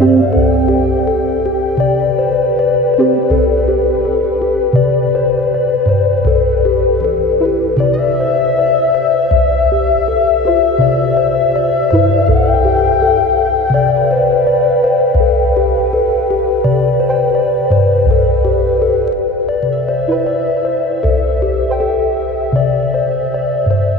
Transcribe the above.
Música